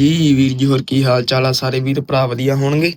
ਜੀ ਵੀਰ ਜੀ, ਹੋਰ ਕੀ ਹਾਲ ਚਾਲ ਆ? ਸਾਰੇ ਵੀਰ ਭਰਾ ਵਧੀਆ ਹੋਣਗੇ?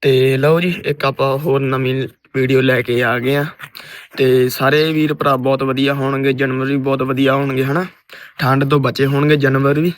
ਤੇ ਲਓ ਜੀ, ਇੱਕ ਆਪਾਂ ਹੋਰ ਨਵੀਂ ਵੀਡੀਓ ਲੈ ਕੇ ਆ ਗਏ ਆ। ਤੇ ਸਾਰੇ ਵੀਰ ਭਰਾ ਬਹੁਤ ਵਧੀਆ ਹੋਣਗੇ ਜਾਨਵਰ ਵੀ ਬਹੁਤ ਵਧੀਆ ਹੋਣਗੇ, ਹਨਾ? ਠੰਡ ਤੋਂ ਬਚੇ ਹੋਣਗੇ ਜਨਵਰ ਵੀ।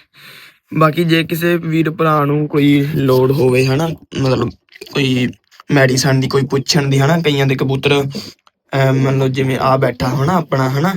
ਬਾਕੀ ਜੇ ਕਿਸੇ ਵੀਰ ਭਰਾ ਨੂੰ ਕੋਈ ਲੋੜ ਹੋਵੇ, ਹਨਾ? ਮਤਲਬ ਕੋਈ ਮੈਡੀਸਨ ਦੀ ਕੋਈ ਪੁੱਛਣ ਦੀ, ਹਨਾ? ਕਈਆਂ ਦੇ ਕਬੂਤਰ ਮੰਨ ਲਓ ਜਿਵੇਂ ਆ ਬੈਠਾ ਹਨਾ, ਆਪਣਾ ਹਨਾ,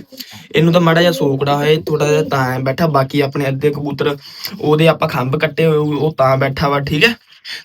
ਇਹਨੂੰ ਤਾਂ ਮਾੜਾ ਜਿਹਾ ਸੋਕੜਾ ਹੈ ਥੋੜਾ ਜਿਹਾ ਤਾਂ ਬੈਠਾ, ਬਾਕੀ ਆਪਣੇ ਅੱਧੇ ਕਬੂਤਰ ਉਹਦੇ ਆਪਾਂ ਖੰਭ ਕੱਟੇ ਹੋਏ, ਉਹ ਤਾਂ ਬੈਠਾ ਵਾ, ਠੀਕ ਹੈ?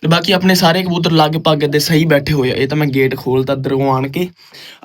ਤੇ ਬਾਕੀ ਆਪਣੇ ਸਾਰੇ ਕਬੂਤਰ ਲਗਭਗ ਦੇ ਸਹੀ ਬੈਠੇ ਹੋਏ ਆ, ਇਹ ਤਾਂ ਮੈਂ ਗੇਟ ਖੋਲਤਾ ਦਰੋਂ ਆਣ ਕੇ।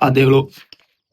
ਆ ਦੇਖ ਲਓ,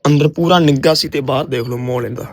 ਅੰਦਰ ਪੂਰਾ ਨਿੱਗਾ ਸੀ ਤੇ ਬਾਹਰ ਦੇਖ ਲਓ ਮੋਲ ਇਹਦਾ।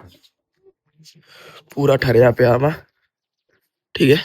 ਪੂਰਾ ਠਰਿਆ ਪਿਆ ਵਾ, ਠੀਕ ਹੈ?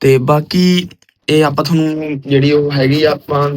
ਤੇ ਬਾਕੀ ਇਹ ਆਪਾਂ ਤੁਹਾਨੂੰ ਜਿਹੜੀ ਉਹ ਹੈਗੀ ਆ ਆਪਾਂ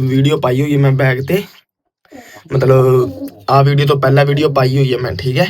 ਵੀਡੀਓ ਪਾਈ ਹੋਈ ਮੈਂ ਬੈਗ ਤੇ। ਮਤਲਬ ਆ ਵੀਡੀਓ ਤੋਂ ਪਹਿਲਾਂ ਵੀਡੀਓ ਪਾਈ ਹੋਈ ਹੈ ਮੈਂ, ਠੀਕ ਹੈ?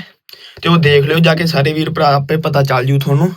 ਤੇ ਉਹ ਦੇਖ ਲਿਓ ਜਾ ਕੇ ਸਾਰੇ ਵੀਰ ਭਰਾ ਆਪੇ ਪਤਾ ਚੱਲ ਜੂ ਤੁਹਾਨੂੰ।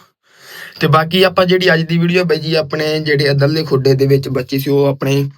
ਤੇ ਬਾਕੀ ਆਪਾਂ ਜਿਹੜੀ ਅੱਜ ਦੀ ਵੀਡੀਓ ਬਈ ਜੀ, ਆਪਣੇ ਜਿਹੜੇ ਅਦਰਲੇ ਖੁੱਡੇ ਦੇ ਵਿੱਚ ਬੱਚੇ ਸੀ, ਉਹ ਆਪਣੇ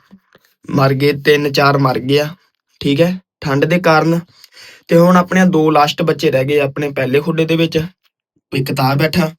ਮਰ ਗਏ, ਤਿੰਨ ਚਾਰ ਮਰ ਗਏ ਆ, ਠੀਕ ਹੈ? ਠੰਡ ਦੇ ਕਾਰਨ। ਤੇ ਹੁਣ ਆਪਣੇ ਦੋ ਲਾਸਟ ਬੱਚੇ ਰਹਿ ਗਏ ਆਪਣੇ ਪਹਿਲੇ ਖੁੱਡੇ ਦੇ ਵਿੱਚ। ਇੱਕ ਤਾਂ ਬੈਠਾ,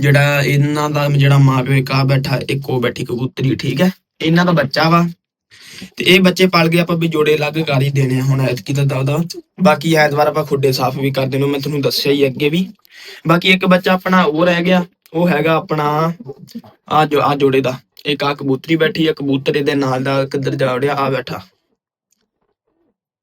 ਜਿਹੜਾ ਇਹਨਾਂ ਦਾ ਜਿਹੜਾ ਮਾਂ ਪਿਓ ਇੱਕ ਆ ਬੈਠਾ, ਇੱਕ ਉਹ ਬੈਠੀ ਕਬੂਤਰੀ, ਠੀਕ ਹੈ? ਇਹਨਾਂ ਦਾ ਬੱਚਾ ਵਾ। ਤੇ ਇਹ ਬੱਚੇ ਪਾਲ ਕੇ ਆਪਾਂ ਵੀ ਜੋੜੇ ਅਲੱਗ ਕਰ ਹੀ ਦੇਣੇ ਆ ਹੁਣ ਐਤਕੀ ਤਾਂ ਦਵਦਾ ਬਾਕੀ ਐਤਵਾਰ ਆਪਾਂ ਖੁੱਡੇ ਸਾਫ਼ ਵੀ ਕਰਦੇ ਦੇਣੇ, ਮੈਂ ਤੁਹਾਨੂੰ ਦੱਸਿਆ ਹੀ ਅੱਗੇ ਵੀ। ਬਾਕੀ ਇੱਕ ਬੱਚਾ ਆਪਣਾ ਉਹ ਰਹਿ ਗਿਆ, ਉਹ ਹੈਗਾ ਆਪਣਾ ਆ ਜੋ, ਆ ਜੋੜੇ ਦਾ। ਇੱਕ ਆ ਕਬੂਤਰੀ ਬੈਠੀ ਆ, ਕਬੂਤਰ ਦੇ ਨਾਲ ਦਾ ਕਿੱਧਰ ਜਾ ਵੜਿਆ ਆ ਬੈਠਾ।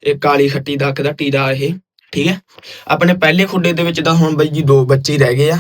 ਇਹ ਕਾਲੀ ਖੱਟੀ ਦਾ ਅੱਖ ਦਾ, ਟੀਰਾ ਇਹ, ਠੀਕ ਹੈ? ਆਪਣੇ ਪਹਿਲੇ ਖੁੱਡੇ ਦੇ ਵਿੱਚ ਤਾਂ ਹੁਣ ਬਈ ਜੀ ਦੋ ਬੱਚੇ ਰਹਿ ਗਏ ਆ।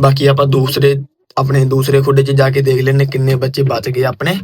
ਬਾਕੀ ਆਪਾਂ ਦੂਸਰੇ ਆਪਣੇ ਦੂਸਰੇ ਖੁੱਡੇ 'ਚ ਜਾ ਕੇ ਦੇਖ ਲੈਣੇ ਕਿੰਨੇ ਬੱਚੇ ਬਚ ਗਏ ਆਪਣੇ,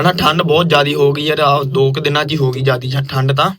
ਹਨਾ, ਠੰਡ ਬਹੁਤ ਜ਼ਿਆਦੀ ਹੋ ਗਈ ਯਾਰ ਆਹ ਦੋ ਕੁ ਦਿਨਾਂ 'ਚ ਹੀ ਹੋ ਗਈ ਜ਼ਿਆਦੀ ਠੰਡ ਤਾਂ,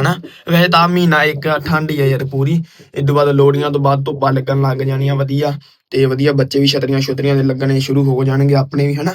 ਹਨਾ, ਵੈਸੇ ਤਾਂ ਮਹੀਨਾ ਇੱਕ ਠੰਡ ਹੀ ਆ ਯਾਰ ਪੂਰੀ ਇਸ ਬਾਅਦ ਲੋੜੀਆਂ ਤੋਂ ਬਾਅਦ ਧੁੱਪਾਂ ਲੱਗਣ ਲੱਗ ਜਾਣੀਆਂ ਵਧੀਆ ਤੇ ਵਧੀਆ ਬੱਚੇ ਵੀ ਛਤਰੀਆਂ ਛੁਤਰੀਆਂ ਦੇ ਲੱਗਣੇ ਸ਼ੁਰੂ ਹੋ ਜਾਣਗੇ ਆਪਣੇ ਵੀ, ਹਨਾ।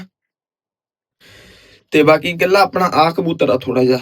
ਤੇ ਬਾਕੀ ਗੱਲਾਂ ਆਪਣਾ ਆ ਕਬੂਤਰ ਆ ਥੋੜਾ ਜਿਹਾ,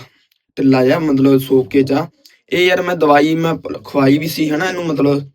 ਢਿੱਲਾ ਜਿਹਾ, ਮਤਲਬ ਸੋਕੇ ਜਾ। ਇਹ ਯਾਰ ਮੈਂ ਦਵਾਈ ਮੈਂ ਖਵਾਈ ਵੀ ਸੀ, ਹਨਾ, ਇਹਨੂੰ ਮਤਲਬ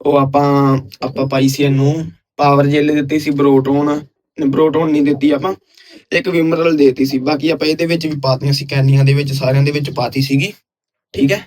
ਉਹ ਆਪਾਂ ਆਪਾਂ ਪਾਈ ਸੀ ਇਹਨੂੰ। ਪਾਵਰ ਜੈਲ ਦਿੱਤੀ ਸੀ ਬਰੋਟੋਨ ਬਰੋਟੋਨ ਨਹੀਂ ਦਿੱਤੀ ਆਪਾਂ, ਇੱਕ ਵਿਮਰਲ ਦੇਤੀ ਸੀ। ਬਾਕੀ ਆਪਾਂ ਇਹਦੇ ਵਿੱਚ ਵੀ ਪਾਤੀਆਂ ਸੀ, ਕੈਨੀਆਂ ਦੇ ਵਿੱਚ, ਸਾਰਿਆਂ ਦੇ ਵਿੱਚ ਪਾਤੀ ਸੀਗੀ, ਠੀਕ ਹੈ?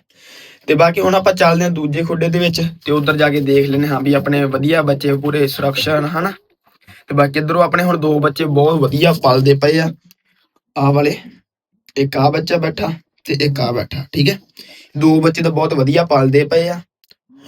ਤੇ ਬਾਕੀ ਹੁਣ ਆਪਾਂ ਚੱਲਦੇ ਹਾਂ ਦੂਜੇ ਖੁੱਡੇ ਦੇ ਵਿੱਚ, ਤੇ ਉਧਰ ਜਾ ਕੇ ਦੇਖ ਲੈਨੇ ਹਾਂ ਵੀ ਆਪਣੇ ਵਧੀਆ ਬੱਚੇ ਪੂਰੇ ਸੁਰੱਖਿਆ ਹਨ, ਹਨਾ? ਤੇ ਬਾਕੀ ਇਧਰੋਂ ਆਪਣੇ ਹੁਣ ਦੋ ਬੱਚੇ ਬਹੁਤ ਵਧੀਆ ਪਲਦੇ ਪਏ ਆ। ਆ ਵਾਲੇ, ਇੱਕ ਆ ਬੱਚਾ ਬੈਠਾ ਤੇ ਇੱਕ ਆ ਬੈਠਾ, ਠੀਕ ਹੈ? ਦੋ ਬੱਚੇ ਤਾਂ ਬਹੁਤ ਵਧੀਆ ਪਲਦੇ ਪਏ ਆ।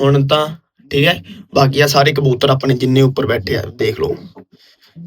ਹੁਣ ਤਾਂ ਠੀਕ ਹੈ? ਬਾਕੀ ਆ ਸਾਰੇ ਕਬੂਤਰ ਆਪਣੇ ਜਿੰਨੇ ਉੱਪਰ ਬੈਠੇ ਆ ਦੇਖ ਲਓ।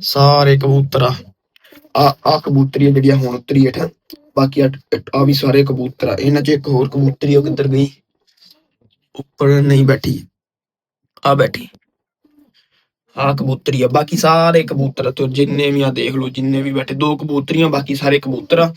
ਸਾਰੇ ਕਬੂਤਰ ਆ। ਆ ਆ ਕਬੂਤਰੀ ਆ ਹੁਣ ਉਤਰੀ ਹੇਠ ਬਾਕੀ ਆ ਵੀ ਸਾਰੇ ਕਬੂਤਰ ਆ। ਇਹਨਾਂ ਚ ਇੱਕ ਹੋਰ ਕਬੂਤਰੀ ਉਹ ਕਿੱਧਰ ਗਈ? ਉੱਪਰ ਨਹੀਂ ਬੈਠੀ। ਆ ਬੈਠੀ। ਆ ਕਬੂਤਰੀ ਆ। ਬਾਕੀ ਸਾਰੇ ਕਬੂਤਰ ਆ, ਜਿੰਨੇ ਵੀ ਆ ਦੇਖ ਲਓ ਜਿੰਨੇ ਵੀ ਬੈਠੇ। ਦੋ ਕਬੂਤਰੀਆਂ ਬਾਕੀ ਸਾਰੇ ਕਬੂਤਰ ਆ।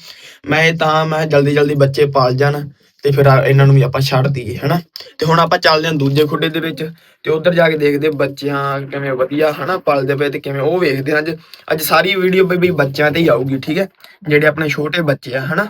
ਮੈਂ ਤਾਂ ਮੈਂ ਜਲਦੀ ਜਲਦੀ ਬੱਚੇ ਪਾਲ ਜਾਣ। ਤੇ ਫਿਰ ਇਹਨਾਂ ਨੂੰ ਵੀ ਆਪਾਂ ਛੱਡ ਦਈਏ, ਹਨਾ? ਤੇ ਹੁਣ ਆਪਾਂ ਚੱਲਦੇ ਹਾਂ ਦੂਜੇ ਖੁੱਡੇ ਦੇ ਵਿੱਚ ਤੇ ਉੱਧਰ ਜਾ ਕੇ ਦੇਖਦੇ ਹਾਂ ਬੱਚਿਆਂ ਕਿਵੇਂ ਵਧੀਆ, ਹਨਾ, ਪਲਦੇ ਪਏ ਤੇ ਕਿਵੇਂ, ਉਹ ਵੇਖਦੇ ਅੱਜ ਅੱਜ ਸਾਰੀ ਵੀਡੀਓ ਬਈ ਬੱਚਿਆਂ ਤੇ ਹੀ ਆਊਗੀ, ਠੀਕ ਹੈ? ਜਿਹੜੇ ਆਪਣੇ ਛੋਟੇ ਬੱਚੇ ਆ, ਹਨਾ?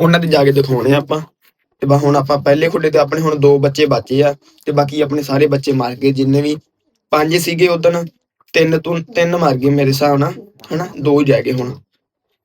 ਉਹਨਾਂ ਤੇ ਜਾ ਕੇ ਦਿਖਾਉਣੇ ਆ ਆਪਾਂ। ਤੇ ਬਾ ਹੁਣ ਆਪਾਂ ਪਹਿਲੇ ਖੁੱਡੇ ਤੇ ਆਪਣੇ ਹੁਣ ਦੋ ਬੱਚੇ ਬਚੇ ਆ, ਤੇ ਬਾਕੀ ਆਪਣੇ ਸਾਰੇ ਬੱਚੇ ਮਰ ਗਏ, ਜਿੰਨੇ ਵੀ ਪੰਜ ਸੀਗੇ ਉਦੋਂ ਤਿੰਨ ਤੋਂ ਤਿੰਨ ਮਰ ਗਏ ਮੇਰੇ ਹਿਸਾਬ ਨਾਲ, ਹਨਾ? ਦੋ ਹੀ ਰਹਿ ਗਏ ਹੁਣ।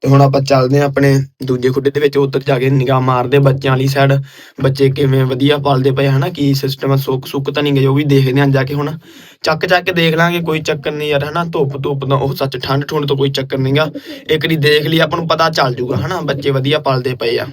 ਤੇ ਹੁਣ ਆਪਾਂ ਚੱਲਦੇ ਆ ਆਪਣੇ ਦੂਜੇ ਖੁੱਡੇ ਦੇ ਵਿੱਚ, ਉੱਧਰ ਜਾ ਕੇ ਨਿਗਾਹ ਮਾਰਦੇ ਬੱਚਿਆਂ ਵਾਲੀ ਸਾਈਡ ਬੱਚੇ ਕਿਵੇਂ ਵਧੀਆ ਪਾਲਦੇ ਪਏ ਹਨਾ? ਕੀ ਸਿਸਟਮ ਸੁੱਕ ਸੁੱਕ ਤਾਂ ਨਹੀਂ ਗਏ, ਉਹ ਵੀ ਦੇਖਦੇ ਆਂ ਜਾ ਕੇ ਹੁਣ। ਚੱਕ ਚੱਕ ਕੇ ਦੇਖ ਲਾਂਗੇ, ਕੋਈ ਚੱਕਰ ਨਹੀਂ ਯਾਰ, ਹਨਾ? ਧੁੱਪ ਧੁੱਪ ਦਾ ਉਹ ਸੱਚ ਠੰਡ ਠੁੰਡ ਤੋਂ ਕੋਈ ਚੱਕਰ ਨਹੀਂਗਾ। ਇੱਕ ਵਾਰੀ ਦੇਖ ਲਈ, ਆਪਾਂ ਨੂੰ ਪਤਾ ਚੱਲ ਜੂਗਾ, ਹਨਾ? ਬੱਚੇ ਵਧੀਆ ਪਾਲਦੇ ਪਏ ਆ।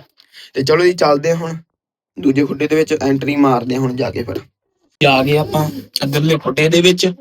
ਤੇ ਚਲੋ ਜੀ, ਚੱਲਦੇ ਆ ਹੁਣ। ਦੂਜੇ ਖੁੱਡੇ ਦੇ ਵਿੱਚ ਐਂਟਰੀ ਮਾਰਦੇ ਆ ਹੁਣ ਜਾ ਕੇ ਫਿਰ। ਆ ਗਏ ਆਪਾਂ ਅੱਧਰਲੇ ਖੁੱਡੇ ਦੇ ਵਿੱਚ।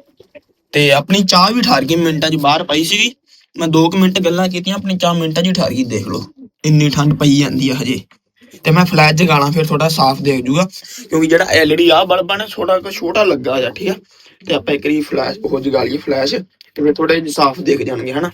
ਤੇ ਆਪਣੀ ਚਾਹ ਵੀ ਠਾਰ ਗਈ ਮਿੰਟਾਂ 'ਚ ਬਾਹਰ ਪਈ ਸੀਗੀ। ਮੈਂ 2 ਮਿੰਟ ਗੱਲਾਂ ਕੀਤੀਆਂ, ਆਪਣੀ ਚਾਹ ਮਿੰਟਾਂ 'ਚ ਹੀ ਠਾਰ ਗਈ, ਦੇਖ ਲਓ। ਇੰਨੀ ਠੰਡ ਪਈ ਜਾਂਦੀ ਆ ਹਜੇ। ਤੇ ਮੈਂ ਫਲੈਸ਼ ਜਗਾਣਾ ਫਿਰ ਥੋੜਾ ਸਾਫ਼ ਦੇਖ ਜੂਗਾ, ਕਿਉਂਕਿ ਜਿਹੜਾ ਐਲਈਡੀ ਆ ਬਲਬ ਆ ਨਾ ਥੋੜਾ ਕੁ ਛੋਟਾ ਲੱਗਾ ਜਾ ਠੀਕ ਆ? ਤੇ ਆਪਾਂ ਇੱਕ ਵਾਰੀ ਫਲੈਸ਼ ਉਹ ਜਗਾ ਲਈਏ ਫਲੈਸ਼ ਤੇ ਫਿਰ ਥੋੜਾ ਜਿਹਾ ਸਾਫ਼ ਦੇਖ ਜਾਣਗੇ, ਹਨਾ?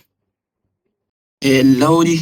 ਇਹ ਲਓ ਜੀ,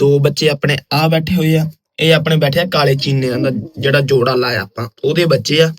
ਦੋ ਬੱਚੇ ਆਪਣੇ ਆ ਬੈਠੇ ਹੋਏ ਆ। ਇਹ ਆਪਣੇ ਬੈਠੇ ਆ ਕਾਲੇ ਚੀਨਿਆਂ ਦਾ ਜਿਹੜਾ ਜੋੜਾ ਲਾਇਆ ਆਪਾਂ, ਉਹਦੇ ਬੱਚੇ ਆ।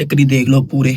ਇੱਕ ਵਾਰੀ ਦੇਖ ਲਓ ਪੂਰੇ।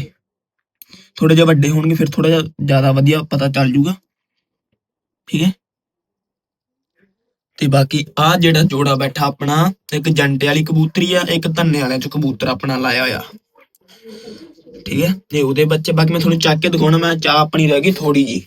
ਥੋੜੇ ਜਿਹਾ ਵੱਡੇ ਹੋਣਗੇ, ਫਿਰ ਥੋੜਾ ਜਿਹਾ ਜ਼ਿਆਦਾ ਵਧੀਆ ਪਤਾ ਚੱਲ ਜੂਗਾ। ਠੀਕ ਹੈ? ਤੇ ਬਾਕੀ ਆ ਜਿਹੜਾ ਜੋੜਾ ਬੈਠਾ ਆਪਣਾ, ਇੱਕ ਜੰਟੇ ਵਾਲੀ ਕਬੂਤਰੀ ਆ, ਇੱਕ ਧੰਨੇ ਵਾਲਿਆਂ ਚ ਕਬੂਤਰ ਆਪਣਾ ਲਾਇਆ ਹੋਇਆ। ਠੀਕ ਹੈ? ਤੇ ਉਹਦੇ ਬੱਚੇ, ਬਾਕੀ ਮੈਂ ਤੁਹਾਨੂੰ ਚੱਕ ਕੇ ਦਿਖਾਉਣਾ, ਮੈਂ ਚਾਹ ਆਪਣੀ ਰਹਿ ਗਈ ਥੋੜੀ ਜੀ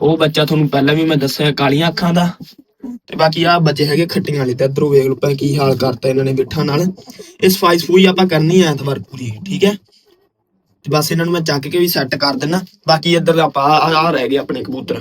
ਉਹ ਬੱਚਾ ਤੁਹਾਨੂੰ ਪਹਿਲਾਂ ਵੀ ਮੈਂ ਦੱਸਿਆ ਕਾਲੀਆਂ ਅੱਖਾਂ ਦਾ। ਤੇ ਬਾਕੀ ਆ ਬੱਚੇ ਹੈਗੇ ਖੱਟੀਆਂ ਵਾਲੇ, ਤੇ ਇਧਰੋਂ ਵੇਖ ਲਓ ਪਾ ਕੀ ਹਾਲ ਕਰਤਾ ਇਹਨਾਂ ਨੇ ਬਿੱਠਾਂ ਨਾਲ। ਇਹ ਸਫ਼ਾਈ ਸਫੂਈ ਆਪਾਂ ਕਰਨੀ ਐ ਐਤਵਾਰ ਪੂਰੀ, ਠੀਕ ਹੈ? ਤੇ ਬਸ ਇਹਨਾਂ ਨੂੰ ਮੈਂ ਚੱਕ ਕੇ ਵੀ ਸੈੱਟ ਕਰ ਦਿੰਨਾ। ਬਾਕੀ ਇੱਧਰ ਆਪਾਂ ਆ ਆ ਰਹਿ ਗਏ ਆਪਣੇ ਕਬੂਤਰ।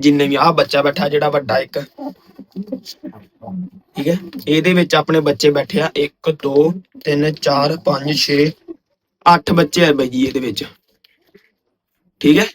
ਜਿੰਨੇ ਵੀ ਆਹ ਬੱਚਾ ਬੈਠਾ, ਜਿਹੜਾ ਵੱਡਾ ਇੱਕ। ਠੀਕ ਹੈ? ਇਹਦੇ ਵਿੱਚ ਆਪਣੇ ਬੱਚੇ ਬੈਠੇ ਆ। 1 2 3 4 5 6 8 ਬੱਚੇ ਆ ਬਾਈ ਜੀ ਇਹਦੇ ਵਿੱਚ। ਠੀਕ ਹੈ?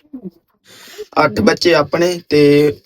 8 ਬੱਚੇ ਆਪਣੇ ਤੇ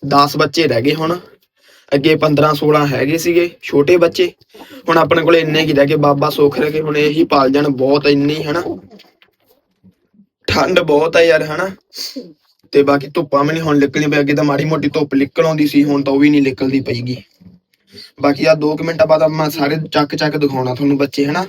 10 ਬੱਚੇ ਰਹਿ ਗਏ ਹੁਣ। ਅੱਗੇ 15 16 ਹੈਗੇ ਸੀਗੇ, ਛੋਟੇ ਬੱਚੇ। ਹੁਣ ਆਪਣੇ ਕੋਲ ਇੰਨੇ ਕੀ ਰਹਿ ਗਏ? ਬਾਬਾ ਸੁੱਖ ਰਹਿ ਗਏ। ਹੁਣ ਇਹੀ ਪਾਲ ਜਾਣ ਬਹੁਤ ਇੰਨੀ, ਹਨਾ? ਠੰਡ ਬਹੁਤ ਆ ਯਾਰ, ਹਨਾ? ਤੇ ਬਾਕੀ ਧੁੱਪਾਂ ਵੀ ਨਹੀਂ ਹੁਣ ਨਿਕਲਣੀ ਪਈ ਅੱਗੇ ਤਾਂ ਮਾੜੀ ਮੋਟੀ ਧੁੱਪ ਨਿਕਲ ਆਉਂਦੀ ਸੀ, ਹੁਣ ਤਾਂ ਉਹ ਵੀ ਨਹੀਂ ਨਿਕਲਦੀ ਪਈਗੀ। ਬਾਕੀ ਆ 2 ਮਿੰਟਾਂ ਬਾਅਦ ਮੈਂ ਸਾਰੇ ਚੱਕ ਚੱਕ ਦਿਖਾਉਣਾ ਤੁਹਾਨੂੰ ਬੱਚੇ, ਹਨਾ?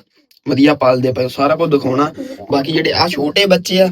ਵਧੀਆ ਪਾਲਦੇ ਪਏ, ਸਾਰਾ ਕੁਝ ਦਿਖਾਉਣਾ। ਬਾਕੀ ਜਿਹੜੇ ਆ ਛੋਟੇ ਬੱਚੇ ਆ,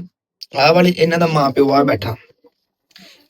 ਆਹ ਵਾਲੇ ਇਹਨਾਂ ਦਾ ਮਾਂ ਪਿਓ ਆ ਬੈਠਾ।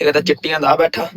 ਇਹਦਾ ਤਾਂ ਚਿੱਟੀਆਂ ਦਾ ਆ ਬੈਠਾ।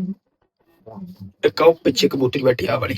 ਇੱਕ ਉਹ ਪਿੱਛੇ ਕਬੂਤਰੀ ਬੈਠੀ ਆ ਵਾਲੀ।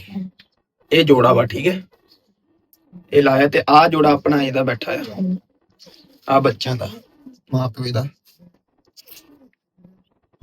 ਇਹ ਜੋੜਾ ਵਾ, ਠੀਕ ਹੈ? ਇਹ ਲਾਇਆ ਤੇ ਆ ਜੋੜਾ ਆਪਣਾ ਇਹਦਾ ਬੈਠਾ ਆ ਆ ਬੱਚਿਆਂ ਦਾ ਮਾਂ ਪਿਓ ਦਾ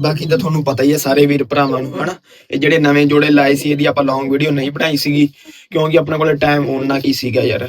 ਬਾਕੀ ਤਾਂ ਤੁਹਾਨੂੰ ਪਤਾ ਹੀ ਹੈ ਸਾਰੇ ਵੀਰ ਭਰਾਵਾਂ ਨੂੰ, ਹਨਾ? ਇਹ ਜਿਹੜੇ ਨਵੇਂ ਜੋੜੇ ਲਾਏ ਸੀ, ਇਹਦੀ ਆਪਾਂ ਲੌਂਗ ਵੀਡੀਓ ਨਹੀਂ ਬਣਾਈ ਸੀਗੀ, ਕਿਉਂਕਿ ਆਪਣੇ ਕੋਲ ਟਾਈਮ ਉਹਨਾਂ ਕੀ ਸੀਗਾ ਯਾਰ?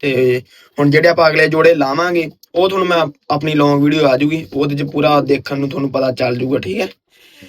ਤੇ ਹੁਣ ਜਿਹੜੇ ਆਪਾਂ ਅਗਲੇ ਜੋੜੇ ਲਾਵਾਂਗੇ, ਉਹ ਤੁਹਾਨੂੰ ਮੈਂ ਆਪਣੀ ਲੌਂਗ ਵੀਡੀਓ ਆ ਜੂਗੀ ਉਹਦੇ ਚ ਪੂਰਾ ਦੇਖਣ ਨੂੰ ਤੁਹਾਨੂੰ ਪਤਾ ਚੱਲ ਜੂਗਾ, ਠੀਕ ਹੈ?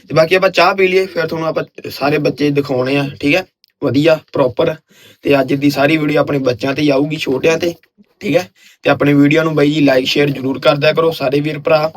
ਤੇ ਬਾਕੀ ਆਪਾਂ ਚਾਹ ਪੀ ਲਈਏ, ਫਿਰ ਤੁਹਾਨੂੰ ਆਪਾਂ ਸਾਰੇ ਬੱਚੇ ਦਿਖਾਉਣੇ ਆ, ਠੀਕ ਹੈ? ਵਧੀਆ ਪ੍ਰੋਪਰ ਤੇ ਅੱਜ ਦੀ ਸਾਰੀ ਵੀਡੀਓ ਆਪਣੇ ਬੱਚਿਆਂ ਤੇ ਆਊਗੀ, ਛੋਟਿਆਂ ਤੇ, ਠੀਕ ਹੈ? ਤੇ ਆਪਣੇ ਵੀਡੀਓ ਨੂੰ ਬਾਈ ਜੀ ਲਾਈਕ ਸ਼ੇਅਰ ਜਰੂਰ ਕਰਦਿਆ ਕਰੋ, ਸਾਰੇ ਵੀਰ ਭਰਾ।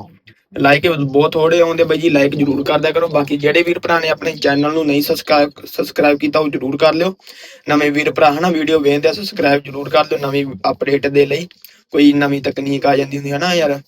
ਲਾਈਕ ਬਹੁਤ ਥੋੜੇ ਆਉਂਦੇ ਬਾਈ ਜੀ ਲਾਈਕ ਜਰੂਰ ਕਰਦਿਆ ਕਰੋ। ਬਾਕੀ ਜਿਹੜੇ ਵੀਰ ਭਰਾ ਨੇ ਆਪਣੇ ਚੈਨਲ ਨੂੰ ਨਹੀਂ ਸਬਸਕ੍ਰਾਈਬ ਸਬਸਕ੍ਰਾਈਬ ਕੀਤਾ, ਉਹ ਜਰੂਰ ਕਰ ਲਿਓ। ਨਵੇਂ ਵੀਰ ਭਰਾ ਹਨਾ ਵੀਡੀਓ ਵੇਖਦੇ ਆ ਸਬਸਕ੍ਰਾਈਬ ਜਰੂਰ ਕਰ ਲਿਓ ਨਵੀਂ ਅਪਡੇਟ ਦੇ ਲਈ। ਕੋਈ ਨਵੀਂ ਤਕਨੀਕ ਆ ਜਾਂਦੀ ਹੁੰਦੀ ਹੈ ਨਾ ਯਾਰ।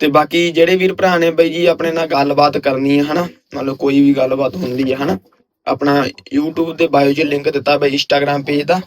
ਤੇ ਬਾਕੀ ਜਿਹੜੇ ਵੀਰ ਭਰਾ ਨੇ ਬਈ ਜੀ, ਆਪਣੇ ਨਾਲ ਗੱਲਬਾਤ ਕਰਨੀ ਹੈ ਹਨਾ ਮੰਨ ਕੋਈ ਵੀ ਗੱਲਬਾਤ ਹੁੰਦੀ ਹੈ ਹਨਾ, ਆਪਣਾ YouTube ਦੇ ਬਾਇਓ 'ਚ ਲਿੰਕ ਦਿੱਤਾ ਬਈ Instagram ਪੇਜ ਦਾ।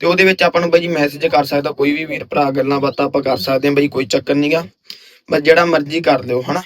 ਤੇ ਉਹਦੇ ਵਿੱਚ ਆਪਾਂ ਨੂੰ ਬਾਈ ਜੀ ਮੈਸੇਜ ਕਰ ਸਕਦਾ, ਕੋਈ ਵੀ ਵੀਰ ਭਰਾ ਗੱਲਾਂ ਬਾਤਾਂ ਆਪਾਂ ਕਰ ਸਕਦੇ ਹਾਂ ਬਾਈ ਕੋਈ ਚੱਕਰ ਨਹੀਂਗਾ ਬਸ ਜਿਹੜਾ ਮਰਜ਼ੀ ਕਰ ਲਿਓ, ਹਨਾ?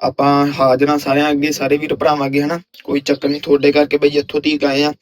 ਆਪਾਂ ਹਾਜ਼ਰਾਂ ਸਾਰਿਆਂ ਅੱਗੇ, ਸਾਰੇ ਵੀਰ ਭਰਾਵਾਂ ਅੱਗੇ, ਹਨਾ? ਕੋਈ ਚੱਕਰ ਨਹੀਂ, ਤੁਹਾਡੇ ਕਰਕੇ ਬਈ ਇੱਥੋਂ ਤੀਕ ਆਏ ਆ।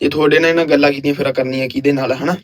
ਜੇ ਤੁਹਾਡੇ ਨਾਲ ਇਹਨਾਂ ਗੱਲਾਂ ਕੀਤੀਆਂ, ਫਿਰ ਕਰਨੀਆਂ ਕਿਹਦੇ ਨਾਲ, ਹਨਾ?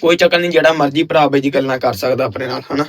ਕੋਈ ਚੱਕਰ ਨਹੀਂ, ਜਿਹੜਾ ਮਰਜ਼ੀ ਭਰਾ ਬਈ ਜੀ ਗੱਲਾਂ ਕਰ ਸਕਦਾ ਆਪਣੇ ਨਾਲ, ਹਨਾ?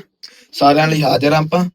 ਸਾਰਿਆਂ ਲਈ ਹਾਜ਼ਰ ਹਾਂ ਆਪਾਂ।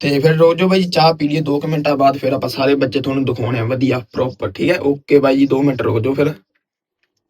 ਤੇ ਫਿਰ ਰੋਜੋ ਬਾਈ ਚਾਹ ਪੀ ਲਈਏ 2 ਮਿੰਟਾਂ ਬਾਅਦ ਫਿਰ ਆਪਾਂ ਸਾਰੇ ਬੱਚੇ ਤੁਹਾਨੂੰ ਦਿਖਾਉਣੇ ਆ। ਵਧੀਆ ਪ੍ਰੋਪਰ ਠੀਕ ਹੈ? ਓਕੇ ਬਾਈ ਜੀ 2 ਮਿੰਟ ਰੁਕ ਜਾਓ ਫਿਰ।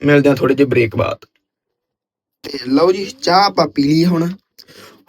ਮਿਲਦੇ ਆ ਥੋੜੇ ਜਿਹੇ ਬ੍ਰੇਕ ਬਾਅਦ। ਤੇ ਲਓ ਜੀ, ਚਾਹ ਆਪਾਂ ਪੀ ਲਈ ਹੁਣ।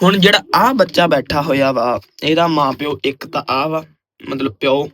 ਹੁਣ ਜਿਹੜਾ ਆ ਬੱਚਾ ਬੈਠਾ ਹੋਇਆ ਵਾ, ਇਹਦਾ ਮਾਂ ਪਿਓ ਇੱਕ ਤਾਂ ਆ ਵਾ, ਮਤਲਬ ਪਿਓ,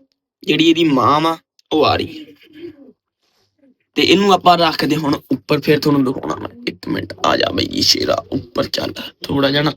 ਜਿਹੜੀ ਇਹਦੀ ਮਾਂ ਵਾ, ਉਹ ਆ ਰਹੀ। ਤੇ ਇਹਨੂੰ ਆਪਾਂ ਰੱਖਦੇ ਹੁਣ ਉੱਪਰ, ਫਿਰ ਤੁਹਾਨੂੰ ਦਿਖਾਉਣਾ ਮੈਂ। ਇੱਕ ਮਿੰਟ, ਆ ਜਾ ਬਈ ਸ਼ੇਰਾ, ਉੱਪਰ ਚੱਲ। ਥੋੜਾ ਜਿਹਾ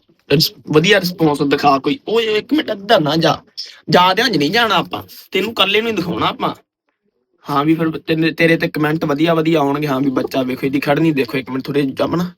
ਵਧੀਆ ਰਿਸਪੌਂਸ ਦਿਖਾ ਕੋਈ। ਓਏ ਇੱਕ ਮਿੰਟ ਅੱਧਾ ਨਾ ਜਾ। ਜਿਆਦਿਆਂ ਚ ਨਹੀਂ ਜਾਣਾ ਆਪਾਂ। ਤੈਨੂੰ ਕੱਲੇ ਨੂੰ ਹੀ ਦਿਖਾਉਣਾ ਆਪਾਂ। ਹਾਂ ਵੀ ਫਿਰ ਤੇਰੇ ਤੇ ਕਮੈਂਟ ਵਧੀਆ ਵਧੀਆ ਆਉਣਗੇ। ਹਾਂ ਵੀ ਬੱਚਾ ਵੇਖੋ, ਇਹਦੀ ਖੜਨੀ ਦੇਖੋ, ਇੱਕ ਮਿੰਟ ਥੋੜੇ ਆਪਣਾ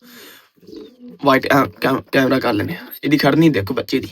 ਵਾਈਟ ਕੈਮਰਾ uh, ਕਰ ਲੈਨੇ ਆ ਇਹਦੀ ਖੜਨੀ ਦੇਖੋ ਬੱਚੇ ਦੀ।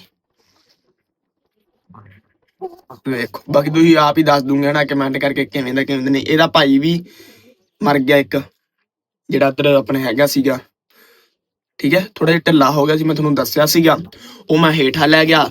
ਵੇਖੋ। ਬਾਕੀ ਤੁਸੀਂ ਆਪ ਹੀ ਦੱਸ ਦੂੰਗੇ ਨਾ ਕਮੈਂਟ ਕਰਕੇ ਕਿਵੇਂ ਦਾ ਕਿਵੇਂ ਦਾ ਨਹੀਂ। ਇਹਦਾ ਭਾਈ ਵੀ ਮਰ ਗਿਆ ਇੱਕ, ਜਿਹੜਾ ਇੱਧਰ ਆਪਣੇ ਹੈਗਾ ਸੀਗਾ। ਠੀਕ ਹੈ? ਥੋੜਾ ਜਿਹਾ ਢਿੱਲਾ ਹੋ ਗਿਆ ਸੀ, ਮੈਂ ਤੁਹਾਨੂੰ ਦੱਸਿਆ ਸੀਗਾ। ਉਹ ਮੈਂ ਹੇਠਾਂ ਲੈ ਗਿਆ।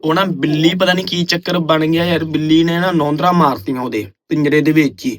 ਉਹ ਨਾ ਬਿੱਲੀ ਪਤਾ ਨਹੀਂ ਕੀ ਚੱਕਰ ਬਣ ਗਿਆ ਯਾਰ। ਬਿੱਲੀ ਨੇ ਨਾ ਨੌਂਦਰਾ ਮਾਰਤੀਆਂ ਉਹਦੇ, ਪਿੰਜਰੇ ਦੇ ਵਿੱਚ ਹੀ।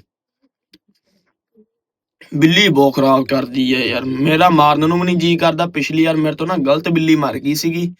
ਬਿੱਲੀ ਬਹੁਤ ਖਰਾਬ ਕਰਦੀ ਹੈ ਯਾਰ। ਮੇਰਾ ਮਾਰਨ ਨੂੰ ਵੀ ਨਹੀਂ ਜੀ ਕਰਦਾ। ਪਿਛਲੀ ਵਾਰ ਮੇਰੇ ਤੋਂ ਨਾ ਗਲਤ ਬਿੱਲੀ ਮਰ ਗਈ ਸੀਗੀ।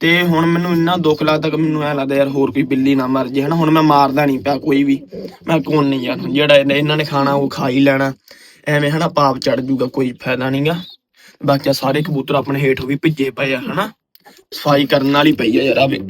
ਤੇ ਹੁਣ ਮੈਨੂੰ ਇੰਨਾ ਦੁੱਖ ਲੱਗਦਾ ਕਿ ਮੈਨੂੰ ਐ ਲੱਗਦਾ ਯਾਰ ਹੋਰ ਕੋਈ ਬਿੱਲੀ ਨਾ ਮਰ ਜੇ, ਹਨਾ? ਹੁਣ ਮੈਂ ਮਾਰਦਾ ਨਹੀਂ ਪਿਆ ਕੋਈ ਵੀ। ਮੈਂ ਕੋਣ ਨਹੀਂ ਯਾਰ ਜਿਹੜਾ ਇਹਨਾਂ ਨੇ ਖਾਣਾ, ਉਹ ਖਾ ਹੀ ਲੈਣਾ। ਐਵੇਂ, ਹਨਾ? ਪਾਪ ਚੜ ਜੂਗਾ, ਕੋਈ ਫਾਇਦਾ ਨਹੀਂਗਾ ਬਾਕੀ ਆਹ ਸਾਰੇ ਕਬੂਤਰ ਆਪਣੇ ਹੇਠ ਵੀ ਭਿੱਜੇ ਪਏ ਆ, ਹਨਾ? ਸਫ਼ਾਈ ਕਰਨ ਵਾਲੀ ਪਈ ਆ ਯਾਰ ਆ ਵੇ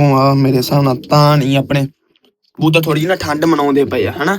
ਆ ਮੇਰੇ ਹਿਸਾਬ ਨਾਲ ਤਾਂ ਨਹੀਂ ਆਪਣੇ। ਕਬੂਤਰ ਥੋੜੀ ਜਿਹੀ ਨਾ ਠੰਡ ਮਨਾਉਂਦੇ ਪਏ ਆ, ਹਨਾ?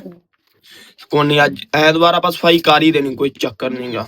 ਕੋਈ ਨੀ ਅੱਜ ਐਤਵਾਰ ਆਪਾਂ ਸਫ਼ਾਈ ਕਰ ਹੀ ਦੇਣੀ, ਕੋਈ ਚੱਕਰ ਨਹੀਂਗਾ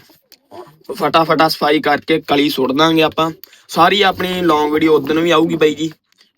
ਫਟਾਫਟਾ ਸਫ਼ਾਈ ਕਰਕੇ ਕਲੀ ਸੁੱਟ ਦਾਂਗੇ ਆਪਾਂ। ਸਾਰੀ ਆਪਣੀ ਲੌਂਗ ਵੀਡੀਓ ਉਦੋਂ ਵੀ ਆਊਗੀ ਬਾਈ ਜੀ।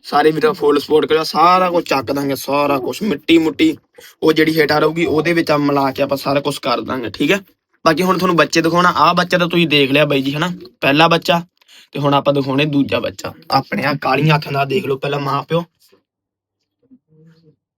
ਸਾਰੇ ਵੀਰਾਂ ਫੁੱਲ ਸਪੋਰਟ ਕਰਿਓ, ਸਾਰਾ ਕੁਝ ਚੱਕ ਦਾਂਗੇ, ਸਾਰਾ ਕੁਝ ਮਿੱਟੀ ਮੁੱਟੀ, ਉਹ ਜਿਹੜੀ ਹੇਠਾਂ ਰਹੂਗੀ, ਉਹਦੇ ਵਿੱਚ ਆ ਮਿਲਾ ਕੇ ਆਪਾਂ ਸਾਰਾ ਕੁਝ ਕਰ ਦਾਂਗੇ, ਠੀਕ ਹੈ? ਬਾਕੀ ਹੁਣ ਤੁਹਾਨੂੰ ਬੱਚੇ ਦਿਖਾਉਣਾ, ਆਹ ਬੱਚਾ ਤਾਂ ਤੁਸੀਂ ਦੇਖ ਲਿਆ ਬਾਈ ਜੀ, ਹਨਾ? ਪਹਿਲਾ ਬੱਚਾ ਤੇ ਹੁਣ ਆਪਾਂ ਦਿਖਾਉਣੇ ਦੂਜਾ ਬੱਚਾ। ਆਪਣੇ ਆ ਕਾਲੀਆਂ ਅੱਖਾਂ ਦਾ ਦੇਖ ਲਓ, ਪਹਿਲਾਂ ਮਾਂ ਪਿਓ।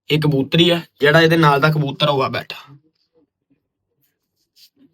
ਇਹ ਕਬੂਤਰੀ ਆ, ਜਿਹੜਾ ਇਹਦੇ ਨਾਲ ਦਾ ਕਬੂਤਰ ਹੋਆ ਬੈਠਾ।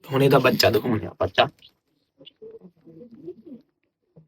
ਹੁਣ ਇਹਦਾ ਬੱਚਾ ਦਿਖਾਉਣੇ ਆ ਬੱਚਾ।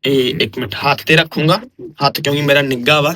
ਇਹ ਇੱਕ ਮਿੰਟ, ਹੱਥ ਤੇ ਰੱਖੂੰਗਾ। ਹੱਥ ਕਿਉਂਕਿ ਮੇਰਾ ਨਿੱਗਾ ਵਾ,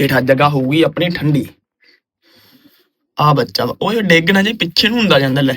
ਹੇਠਾਂ ਜਗ੍ਹਾ ਹੋਊਗੀ ਆਪਣੀ ਠੰਡੀ। ਆ ਬੱਚਾ ਵਾ ਉਹ ਡਿੱਗ ਨਾ ਜੇ, ਪਿੱਛੇ ਨੂੰ ਹੁੰਦਾ ਜਾਂਦਾ, ਲੈ।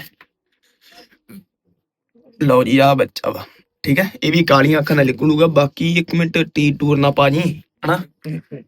ਲਓ ਜੀ ਆ ਬੱਚਾ ਵਾ, ਠੀਕ ਹੈ? ਇਹ ਵੀ ਕਾਲੀਆਂ ਅੱਖਾਂ ਨਾਲ ਨਿਕਲੂਗਾ ਬਾਕੀ ਇੱਕ ਮਿੰਟ ਟੀ ਟੂਰ ਨਾ ਪਾ ਜੀ, ਹਨਾ?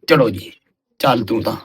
ਚਲੋ ਜੀ, ਚੱਲ ਤੂੰ ਤਾਂ।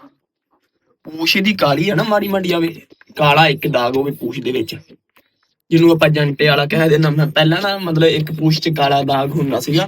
ਪੂਛ ਦੀ ਕਾਲੀ ਆ ਨਾ ਮਾੜੀ ਮਾੜੀ ਆਵੇ ਕਾਲਾ ਇੱਕ ਦਾਗ ਹੋਵੇ ਪੂਛ ਦੇ ਵਿੱਚ। ਜਿਹਨੂੰ ਆਪਾਂ ਜੰਟੇ ਵਾਲਾ ਕਹਿ ਦਿੰਦਾ ਮੈਂ ਪਹਿਲਾਂ ਨਾ ਮਤਲਬ ਇੱਕ ਪੂਛ ਚ ਕਾਲਾ ਦਾਗ ਹੁੰਦਾ ਸੀਗਾ।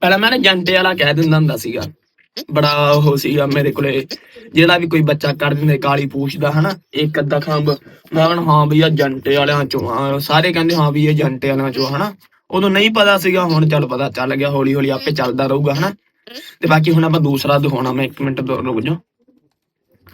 ਪਹਿਲਾਂ ਮੈਂ ਨਾ ਜੰਟੇ ਵਾਲਾ ਕਹਿ ਦਿੰਦਾ ਹੁੰਦਾ ਸੀਗਾ। ਬੜਾ ਉਹ ਸੀਗਾ ਮੇਰੇ ਕੋਲੇ। ਜਿਹੜਾ ਵੀ ਕੋਈ ਬੱਚਾ ਕੱਢ ਦਿੰਦੇ ਕਾਲੀ ਪੂਛ ਦਾ ਹਨਾ। ਇੱਕ ਅੱਧਾ ਖੰਭ। ਮੈਂ ਕਹਣ ਹਾਂ ਭਈਆ ਜੰਟੇ ਵਾਲਿਆਂ ਚੋਂ ਆ। ਸਾਰੇ ਕਹਿੰਦੇ ਹਾਂ ਵੀ ਇਹ ਜੰਟੇ ਵਾਲਿਆਂ ਚੋਂ ਆ, ਹਨਾ। ਉਦੋਂ ਨਹੀਂ ਪਤਾ ਸੀਗਾ ਹੁਣ ਚੱਲ ਪਤਾ ਚੱਲ ਗਿਆ। ਹੌਲੀ ਹੌਲੀ ਆਪੇ ਚੱਲਦਾ ਰਹੂਗਾ ਹਨਾ। ਤੇ ਬਾਕੀ ਹੁਣ ਆਪਾਂ ਦੂਸਰਾ ਦਿਖਾਉਣਾ। ਮੈਂ 1 ਮਿੰਟ ਦੋ ਰੁਕ ਜਾ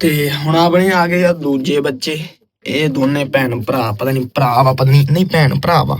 ਤੇ ਹੁਣ ਆਪਣੇ ਆ ਗਏ ਆ ਦੂਜੇ ਬੱਚੇ। ਇਹ ਦੋਨੇ ਭੈਣ ਭਰਾ, ਪਤਾ ਨਹੀਂ ਭਰਾ ਵਾ, ਪਤਾ ਨਹੀਂ ਨਹੀਂ ਭੈਣ ਭਰਾ ਵਾ।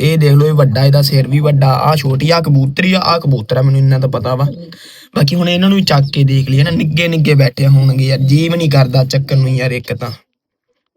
ਇਹ ਦੇਖ ਲਓ ਇਹ ਵੱਡਾ, ਇਹਦਾ ਸਿਰ ਵੀ ਵੱਡਾ ਆ ਛੋਟੀ ਆ ਕਬੂਤਰੀ ਆ ਆ ਕਬੂਤਰ ਆ, ਮੈਨੂੰ ਇੰਨਾ ਤਾਂ ਪਤਾ ਵਾ। ਬਾਕੀ ਹੁਣ ਇਹਨਾਂ ਨੂੰ ਚੱਕ ਕੇ ਦੇਖ ਲਈਏ ਨਾ ਨਿੱਗੇ ਨਿੱਗੇ ਬੈਠੇ ਹੋਣਗੇ ਯਾਰ, ਜੀਵ ਨਹੀਂ ਕਰਦਾ ਚੱਕਣ ਨੂੰ ਯਾਰ ਇੱਕ ਤਾਂ।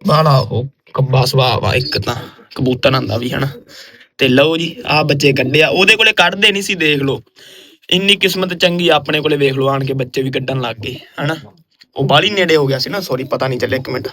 ਬਾਲਾ ਉਹ ਕੱਬਾ ਸੁਭਾਅ ਵਾ ਇੱਕ ਤਾਂ, ਕਬੂਤਰ ਆਂਦਾ ਵੀ ਹਨਾ। ਤੇ ਲਓ ਜੀ ਆ ਬੱਚੇ ਕੱਢਿਆ ਉਹਦੇ ਕੋਲੇ ਕੱਢਦੇ ਨਹੀਂ ਸੀ, ਦੇਖ ਲਓ। ਇੰਨੀ ਕਿਸਮਤ ਚੰਗੀ ਆਪਣੇ ਕੋਲੇ ਵੇਖ ਲਓ, ਆਣ ਕੇ ਬੱਚੇ ਵੀ ਕੱਢਣ ਲੱਗ ਗਏ, ਹਨਾ। ਉਹ ਬਾਲੀ ਨੇੜੇ ਹੋ ਗਿਆ ਸੀ ਨਾ ਸੌਰੀ ਪਤਾ ਨਹੀਂ ਚੱਲਿਆ ਇੱਕ ਮਿੰਟ।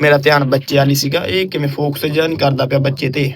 ਮੇਰਾ ਧਿਆਨ ਬੱਚੇ ਵਾਲੀ ਸੀਗਾ, ਇਹ ਕਿਵੇਂ ਫੋਕਸ ਜਿਹਾ ਨਹੀਂ ਕਰਦਾ ਪਿਆ ਬੱਚੇ ਤੇ।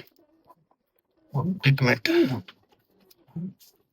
ਇੱਕ ਮਿੰਟ।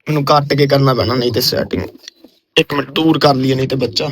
ਮੈਨੂੰ ਕੱਟ ਕੇ ਕਰਨਾ ਪੈਣਾ, ਨਹੀਂ ਤੇ ਸੈਟਿੰਗ ਇੱਕ ਮਿੰਟ, ਦੂਰ ਕਰ ਲਈਏ, ਨਹੀਂ ਤੇ ਬੱਚਾ।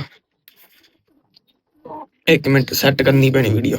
ਇੱਕ ਮਿੰਟ ਸੈੱਟ ਕਰਨੀ ਪੈਣੀ ਵੀਡੀਓ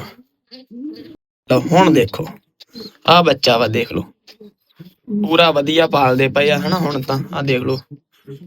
ਲਓ, ਹੁਣ ਦੇਖੋ। ਆ ਬੱਚਾ ਵਾ, ਦੇਖ ਲਓ। ਪੂਰਾ ਵਧੀਆ ਪਾਲਦੇ ਪਏ ਆ, ਹਨਾ, ਹੁਣ ਤਾਂ। ਆ ਦੇਖ ਲਓ।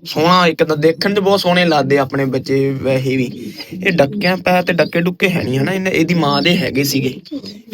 ਸੋਹਣਾ ਇੱਕ ਤਾਂ ਦੇਖਣ 'ਚ ਬਹੁਤ ਸੋਹਣੇ ਲੱਗਦੇ ਆਪਣੇ ਬੱਚੇ ਵੈਸੇ ਵੀ। ਇਹ ਡੱਕਿਆਂ ਪੈ ਤੇ ਡੱਕੇ ਡੁੱਕੇ ਹੈ ਨਹੀਂ ਹਨਾ, ਇਹਨੇ- ਇਹਦੀ ਮਾਂ ਦੇ ਹੈਗੇ ਸੀਗੇ।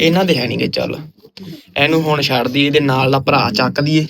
ਇਹਨਾਂ ਦੇ ਹੈ ਨਹੀਂਗੇ ਚੱਲ। ਇਹਨੂੰ ਹੁਣ ਛੱਡ ਦੀ ਇਹਦੇ ਨਾਲ ਦਾ ਭਰਾ ਚੱਕ ਦਈਏ।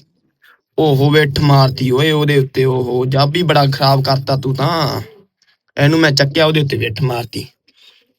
ਓਹੋ ਵੇਠ ਮਾਰਤੀ ਓਏ, ਉਹਦੇ ਉੱਤੇ ਓਹੋ, ਜਾਬੀ ਬੜਾ ਖਰਾਬ ਕਰਤਾ ਤੂੰ ਤਾਂ। ਇਹਨੂੰ ਮੈਂ ਚੱਕਿਆ, ਉਹਦੇ ਉੱਤੇ ਵੇਠ ਮਾਰਤੀ।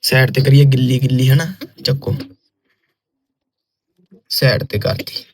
ਸਾਈਡ ਤੇ ਕਰੀਏ ਗਿੱਲੀ ਗਿੱਲੀ ਹਨਾ, ਚੱਕੋ। ਸਾਈਡ ਤੇ ਕਰਤੀ।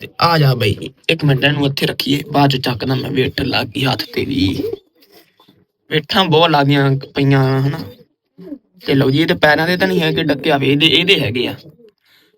ਤੇ ਆ ਜਾ ਬਈ। ਇੱਕ ਮਿੰਟ, ਇਹਨੂੰ ਇੱਥੇ ਰੱਖੀਏ। ਬਾਅਦ ਚ ਚੱਕਦਾ ਮੈਂ ਵੇਟ ਲੱਗ ਗਈ ਹੱਥ ਤੇ ਵੀ। ਵੇਠਾਂ ਬਹੁਤ ਲੱਗਦੀਆਂ ਪਈਆਂ, ਹਨਾ। ਤੇ ਲਓ ਜੀ ਤੇ ਪੈਰਾਂ ਦੇ ਤਾਂ ਨਹੀਂ ਹੈ ਕਿ ਡੱਕੇ। ਆਵੇ, ਇਹਦੇ ਇਹਦੇ ਹੈਗੇ ਆ।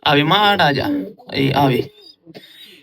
ਆਵੇ, ਮਾੜਾ ਜਾ ਇਹ ਆਵੇ।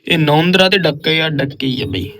ਇਹ ਨੌਂਦਰਾ ਤੇ ਡੱਕੇ ਆ, ਡੱਕੇ ਹੀ ਆ ਬਈ।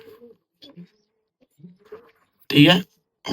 ਠੀਕ ਹੈ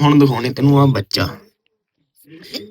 ਹੁਣ ਦਿਖਾਉਣੇ ਤੈਨੂੰ ਆ ਬੱਚਾ।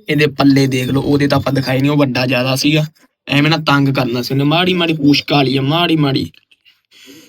ਇਹਦੇ ਪੱਲੇ ਦੇਖ ਲਓ, ਉਹਦੇ ਤਾਂ ਆਪਾਂ ਦਿਖਾਈ ਨਹੀਂ ਉਹ ਵੱਡਾ ਜ਼ਿਆਦਾ ਸੀਗਾ। ਐਵੇਂ ਨਾ ਤੰਗ ਕਰਨਾ ਸੀ ਉਹਨੇ। ਮਾੜੀ ਮਾੜੀ ਪੂਛ ਕਾਲੀ ਆ, ਮਾੜੀ ਮਾੜੀ।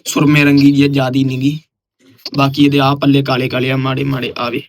ਸੁਰਮੇ ਰੰਗੀ ਜੀ ਜਿਆਦੀ ਨੀਗੀ ਬਾਕੀ ਇਹਦੇ ਆ ਪੱਲੇ ਕਾਲੇ ਕਾਲੇ ਆ, ਮਾੜੇ ਮਾੜੇ ਆਵੇ।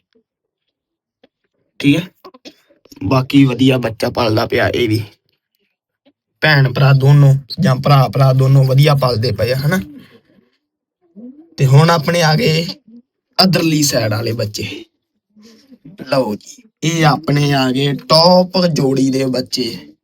ਠੀਕ ਹੈ? ਬਾਕੀ ਵਧੀਆ ਬੱਚਾ ਪਲਦਾ ਪਿਆ ਇਹ ਵੀ। ਭੈਣ ਭਰਾ ਦੋਨੋਂ, ਜਾਂ ਭਰਾ ਭਰਾ ਦੋਨੋਂ ਵਧੀਆ ਪਲਦੇ ਪਏ ਹਨਾ? ਤੇ ਹੁਣ ਆਪਣੇ ਆ ਗਏ ਅਦਰਲੀ ਸਾਈਡ ਵਾਲੇ ਬੱਚੇ। ਲਓ ਜੀ, ਇਹ ਆਪਣੇ ਆ ਗਏ ਟੌਪ ਜੋੜੀ ਦੇ ਬੱਚੇ।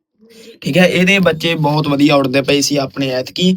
ਠੀਕ ਹੈ? ਇਹਦੇ ਬੱਚੇ ਬਹੁਤ ਵਧੀਆ ਉੱਡਦੇ ਪਏ ਸੀ ਆਪਣੇ ਐਤਕੀ।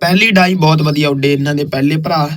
ਪਹਿਲੀ ਡਾਈ ਬਹੁਤ ਵਧੀਆ ਉੱਡੇ ਇਹਨਾਂ ਦੇ, ਪਹਿਲੇ ਭਰਾ।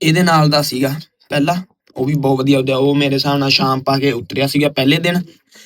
ਇਹਦੇ ਨਾਲ ਦਾ ਸੀਗਾ ਪਹਿਲਾ, ਉਹ ਵੀ ਬਹੁਤ ਵਧੀਆ ਉੱਡਿਆ। ਉਹ ਮੇਰੇ ਹਿਸਾਬ ਨਾਲ ਸ਼ਾਮ ਪਾ ਕੇ ਉਤਰਿਆ ਸੀਗਾ ਪਹਿਲੇ ਦਿਨ।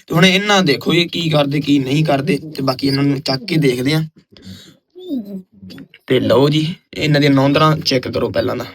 ਤੇ ਹੁਣ ਇਹਨਾਂ ਦੇਖੋ ਇਹ ਕੀ ਕਰਦੇ, ਕੀ ਨਹੀਂ ਕਰਦੇ, ਤੇ ਬਾਕੀ ਇਹਨਾਂ ਨੂੰ ਚੱਕ ਕੇ ਦੇਖਦੇ ਆ। ਤੇ ਲਓ ਜੀ, ਇਹਨਾਂ ਦੀਆਂ ਨੌਂਦਰਾਂ ਚੈੱਕ ਕਰੋ ਪਹਿਲਾਂ ਦਾ।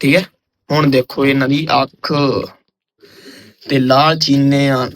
ਠੀਕ ਹੈ? ਹੁਣ ਦੇਖੋ ਇਹਨਾਂ ਦੀ ਅੱਖ। ਤੇ ਲਾਲ ਚੀਨੇ ਆ।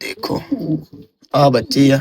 ਦੇਖੋ ਆ ਬੱਚੇ ਆ।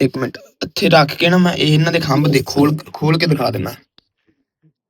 ਇੱਕ ਮਿੰਟ, ਇੱਥੇ ਰੱਖ ਕੇ ਨਾ ਮੈਂ ਇਹ ਇਹਨਾਂ ਦੇ ਖੰਭ ਦੇ ਖੋਲ ਖੋਲ ਕੇ ਦਿਖਾ ਦਿੰਦਾ।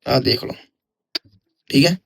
ਆ ਦੇਖ ਲਓ। ਠੀਕ ਹੈ?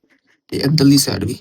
ਤੇ ਇੱਧਰਲੀ ਸਾਈਡ ਵੀ।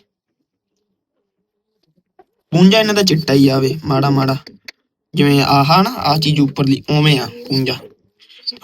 ਪੂੰਜਾ ਇਹਨਾਂ ਦਾ ਚਿੱਟਾ ਹੀ ਆਵੇ ਮਾੜਾ ਮਾੜਾ। ਜਿਵੇਂ ਆਹ ਨਾ ਆ ਚੀਜ਼ ਉੱਪਰਲੀ, ਉਵੇਂ ਆ, ਪੂੰਜਾ।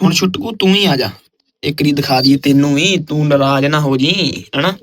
ਹੁਣ ਛੁੱਟਕੂ ਤੂੰ ਹੀ ਆ ਜਾ। ਇੱਕ ਰੀ ਦਿਖਾ ਦਈਏ ਤੈਨੂੰ ਵੀ, ਤੂੰ ਨਾਰਾਜ਼ ਨਾ ਹੋ ਜੀ, ਹਨਾ?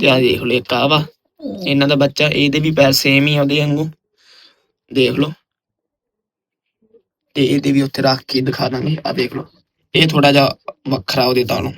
ਤੇ ਆ ਦੇਖ ਲਓ, ਇੱਕ ਆ ਵਾ। ਇਹਨਾਂ ਦਾ ਬੱਚਾ, ਇਹਦੇ ਵੀ ਪੈਰ ਸੇਮ ਹੀ ਆ ਉਹਦੇ ਵਾਂਗੂ। ਦੇਖ ਲਓ। ਤੇ ਇਹਦੇ ਵੀ ਉੱਥੇ ਰੱਖ ਕੇ ਦਿਖਾ ਦਾਂਗੇ। ਆ ਦੇਖ ਲਓ। ਇਹ ਥੋੜਾ ਜਿਹਾ ਵੱਖਰਾ ਉਹਦੇ ਤਾਲੋਂ।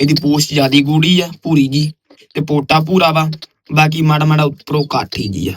ਇਹਦੀ ਪੋਸਟ ਜਿਆਦੀ ਗੂੜੀ ਆ ਪੂਰੀ ਜੀ, ਤੇ ਪੋਟਾ ਪੂਰਾ ਵਾ। ਬਾਕੀ ਮਾੜਾ ਮਾੜਾ ਉੱਪਰੋਂ ਕਾਠੀ ਜੀ ਆ।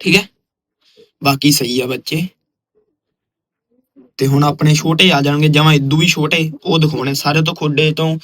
ਠੀਕ ਹੈ? ਬਾਕੀ ਸਹੀ ਆ ਬੱਚੇ। ਤੇ ਹੁਣ ਆਪਣੇ ਛੋਟੇ ਆ ਜਾਣਗੇ, ਜਮਾ ਇਦੋਂ ਵੀ ਛੋਟੇ। ਉਹ ਦਿਖਾਉਣੇ ਸਾਰੇ ਤੋਂ ਖੁੱਡੇ ਤੋਂ।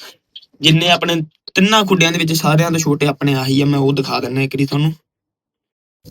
ਜਿੰਨੇ ਆਪਣੇ ਤਿੰਨਾਂ ਖੁੱਡਿਆਂ ਦੇ ਵਿੱਚ ਸਾਰਿਆਂ ਤੋਂ ਛੋਟੇ ਆਪਣੇ ਆਹੀ ਆ, ਮੈਂ ਉਹ ਦਿਖਾ ਦਿੰਦਾ ਇੱਕ ਵਾਰੀ ਤੁਹਾਨੂੰ।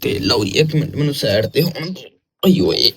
ਤੇ ਲਓ ਜੀ, ਇੱਕ ਮਿੰਟ ਮੈਨੂੰ ਸਾਈਡ ਤੇ ਹੁਣ ਓਏ ਓਏ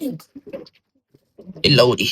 ਇਹ ਲਓ ਜੀ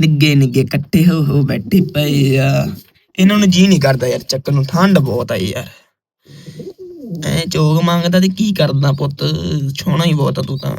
ਨਿੱਗੇ ਨਿੱਗੇ ਇਕੱਠੇ ਹੋ ਹੋ ਬੈਠੇ ਪਏ ਆ। ਇਹਨਾਂ ਨੂੰ ਜੀ ਨਹੀਂ ਕਰਦਾ ਯਾਰ, ਚੱਕਰ ਨੂੰ ਠੰਡ ਬਹੁਤ ਆ ਯਾਰ। ਐ ਚੋਗ ਮੰਗਦਾ ਤੇ ਕੀ ਕਰਦਾ ਪੁੱਤ, ਛੋਣਾ ਹੀ ਬਹੁਤ ਆ ਤੂੰ ਤਾਂ।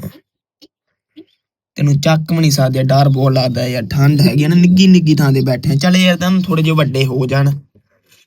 ਤੈਨੂੰ ਚੱਕ ਵੀ ਨਹੀਂ ਸਕਦੇ, ਡਰ ਬਹੁਤ ਲੱਗਦਾ ਯਾਰ, ਠੰਡ ਹੈਗੀ ਆ ਨਾ ਨਿੱਗੀ ਨਿੱਗੀ ਥਾਂ ਤੇ ਬੈਠੇ ਆ। ਚੱਲ ਯਾਰ ਤਾਂ ਥੋੜੇ ਜਿਹੇ ਵੱਡੇ ਹੋ ਜਾਣ।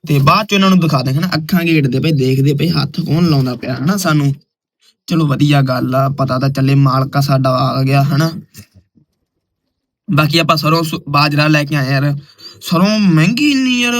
ਤੇ ਬਾਅਦ ਚ ਇਹਨਾਂ ਨੂੰ ਦਿਖਾ ਦੇ ਹਨਾ ਅੱਖਾਂ ਘੇੜਦੇ ਪਏ, ਦੇਖਦੇ ਪਏ, ਹੱਥ ਕੌਣ ਲਾਉਂਦਾ ਪਿਆ, ਹਨਾ ਸਾਨੂੰ? ਚਲੋ ਵਧੀਆ ਗੱਲ ਆ, ਪਤਾ ਤਾਂ ਚੱਲੇ ਮਾਲਕਾ ਸਾਡਾ ਆ ਗਿਆ, ਹਨਾ। ਬਾਕੀ ਆਪਾਂ ਸਰੋਂ ਬਾਜਰਾ ਲੈ ਕੇ ਆਏ ਯਾਰ। ਸਰੋਂ ਮਹਿੰਗੀ ਇੰਨੀ ਯਾਰ,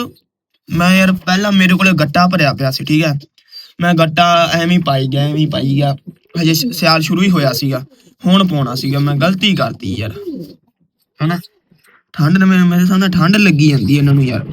ਮੈਂ ਯਾਰ ਪਹਿਲਾਂ ਮੇਰੇ ਕੋਲੇ ਗੱਟਾ ਭਰਿਆ ਪਿਆ ਸੀ, ਠੀਕ ਹੈ ਮੈਂ ਗੱਟਾ ਐਵੇਂ ਹੀ ਪਾਈ ਗਿਆ, ਐਵੇਂ ਹੀ ਪਾਈ ਗਿਆ। ਹਜੇ ਸਿਆਲ ਸ਼ੁਰੂ ਹੀ ਹੋਇਆ ਸੀਗਾ, ਹੁਣ ਪਾਉਣਾ ਸੀਗਾ, ਮੈਂ ਗਲਤੀ ਕਰਤੀ ਯਾਰ, ਹਨਾ। ਠੰਡ ਨੇ ਮੇਰੇ ਮੇਰੇ ਸਾਹਮਣੇ ਠੰਡ ਲੱਗੀ ਜਾਂਦੀ ਇਹਨਾਂ ਨੂੰ ਯਾਰ।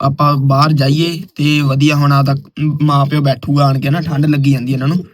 ਆਪਾਂ ਬਾਹਰ ਜਾਈਏ ਤੇ ਵਧੀਆ ਹੁਣ ਆਦਾ ਮਾਂ ਪਿਓ ਬੈਠੂਗਾ ਆਣ ਕੇ ਨਾ, ਠੰਡ ਲੱਗੀ ਜਾਂਦੀ ਇਹਨਾਂ ਨੂੰ।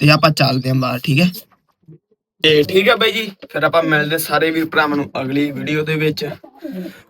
ਤੇ ਆਪਾਂ ਚੱਲਦੇ ਆਂ ਬਾਹਰ, ਠੀਕ ਹੈ? ਤੇ ਠੀਕ ਹੈ ਬਾਈ ਜੀ, ਫਿਰ ਆਪਾਂ ਮਿਲਦੇ ਸਾਰੇ ਵੀਰ ਭਰਾਵਾਂ ਨੂੰ ਅਗਲੀ ਵੀਡੀਓ ਦੇ ਵਿੱਚ।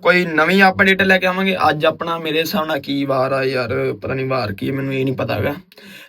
ਕੋਈ ਨਵੀਂ ਅਪਡੇਟ ਲੈ ਕੇ ਆਵਾਂਗੇ। ਅੱਜ ਆਪਣਾ ਮੇਰੇ ਹਿਸਾਬ ਨਾਲ ਕੀ ਵਾਰ ਆ ਯਾਰ, ਪਤਾ ਨਹੀਂ ਵਾਰ ਕੀ ਮੈਨੂੰ ਇਹ ਨਹੀਂ ਪਤਾ ਹੈਗਾ।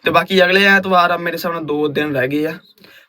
ਤੇ ਬਾਕੀ ਅਗਲੇ ਐਤਵਾਰ ਆ, ਮੇਰੇ ਹਿਸਾਬ ਨਾਲ ਦੋ ਦਿਨ ਰਹਿ ਗਏ ਆ।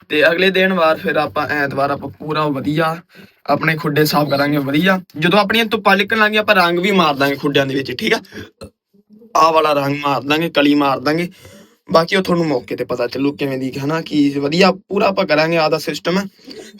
ਤੇ ਅਗਲੇ ਦਿਨ ਵਾਰ ਫਿਰ ਆਪਾਂ ਐਤਵਾਰ ਆਪਾਂ ਪੂਰਾ ਵਧੀਆ ਆਪਣੇ ਖੁੱਡੇ ਸਾਫ਼ ਕਰਾਂਗੇ, ਵਧੀਆ। ਜਦੋਂ ਆਪਣੀਆਂ ਧੁੱਪਾਂ ਨਿਕਲਣ ਲੱਗੀਆਂ, ਆਪਾਂ ਰੰਗ ਵੀ ਮਾਰ ਦਾਂਗੇ ਖੁੱਡਿਆਂ ਦੇ ਵਿੱਚ, ਠੀਕ ਆ? ਆਹ ਵਾਲਾ ਰੰਗ ਮਾਰ ਦਾਂਗੇ, ਕਲੀ ਮਾਰ ਦਾਂਗੇ। ਬਾਕੀ ਉਹ ਤੁਹਾਨੂੰ ਮੌਕੇ ਤੇ ਪਤਾ ਚੱਲੂ ਕਿਵੇਂ ਦੀ ਹਨਾ, ਕੀ ਵਧੀਆ, ਪੂਰਾ ਆਪਾਂ ਕਰਾਂਗੇ ਆਦਾ ਸਿਸਟਮ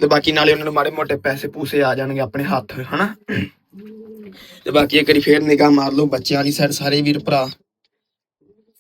ਤੇ ਬਾਕੀ ਨਾਲੇ ਉਹਨਾਂ ਨੂੰ ਮਾੜੇ ਮੋਟੇ ਪੈਸੇ ਪੂਸੇ ਆ ਜਾਣਗੇ ਆਪਣੇ ਹੱਥ, ਹਨਾ। ਤੇ ਬਾਕੀ ਇੱਕ ਵਾਰੀ ਫੇਰ ਨਿਗਾਹ ਮਾਰ ਲਓ, ਬੱਚਿਆਂ ਵਾਲੀ ਸਾਈਡ ਸਾਰੇ ਵੀਰ ਭਰਾ।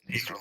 ਦੇਖ ਲਓ।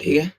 ਠੀਕ ਹੈ।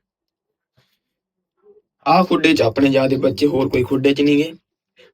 ਆਹ ਖੁੱਡੇ ਚ ਆਪਣੇ ਜਿਆਦੇ ਬੱਚੇ ਹੋਰ ਕੋਈ ਖੁੱਡੇ ਚ ਨਹੀਂਗੇ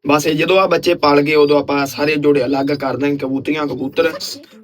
ਬਸ ਇਹ ਜਦੋਂ ਆ ਬੱਚੇ ਪਲ ਗਏ, ਉਦੋਂ ਆਪਾਂ ਸਾਰੇ ਜੋੜੇ ਅਲੱਗ ਕਰ ਦਾਂਗੇ ਕਬੂਤਰੀਆਂ, ਕਬੂਤਰ।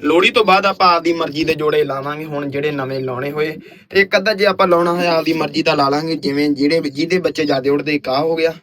ਲੋਹੜੀ ਤੋਂ ਬਾਅਦ ਆਪਾਂ ਆਪਦੀ ਮਰਜ਼ੀ ਦੇ ਜੋੜੇ ਲਾਵਾਂਗੇ, ਹੁਣ ਜਿਹੜੇ ਨਵੇਂ ਲਾਉਣੇ ਹੋਏ। ਤੇ ਇੱਕ ਅੱਧਾ ਜੇ ਆਪਾਂ ਲਾਉਣਾ ਹੋਇਆ, ਆਪਦੀ ਮਰਜ਼ੀ ਦਾ ਲਾ ਲਾਂਗੇ, ਜਿਵੇਂ ਜਿਹੜੇ ਜਿਹਦੇ ਬੱਚੇ ਜਿਆਦੇ ਉੜਦੇ ਇੱਕ ਆਹ ਹੋ ਗਿਆ।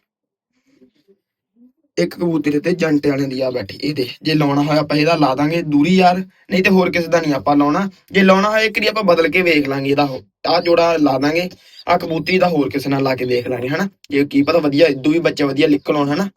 ਇੱਕ ਕਬੂਤਰ ਤੇ ਜੰਟੇ ਵਾਲਿਆਂ ਦੀ ਆ ਬੈਠੀ, ਇਹ ਦੇ ਜੇ ਲਾਉਣਾ ਹੋਇਆ ਆਪਾਂ ਇਹਦਾ ਲਾ ਦਾਂਗੇ, ਦੂਰੀ ਯਾਰ, ਨਹੀਂ ਤੇ ਹੋਰ ਕਿਸੇ ਦਾ ਨਹੀਂ ਆਪਾਂ ਲਾਉਣਾ। ਜੇ ਲਾਉਣਾ ਹੋਇਆ, ਇੱਕ ਵਾਰੀ ਆਪਾਂ ਬਦਲ ਕੇ ਵੇਖ ਲਾਂਗੇ ਇਹਦਾ ਆ ਜੋੜਾ ਲਾ ਦਾਂਗੇ ਆ ਕਬੂਤਰੀ ਦਾ ਹੋਰ ਕਿਸੇ ਨਾਲ ਲਾ ਕੇ ਵੇਖ ਲਾਂਗੇ, ਹਨਾ? ਜੇ ਕੀ ਪਤਾ ਵਧੀਆ, ਇਦੋਂ ਵੀ ਬੱਚੇ ਵਧੀਆ ਨਿਕਲ ਆਉਣ, ਹਨਾ?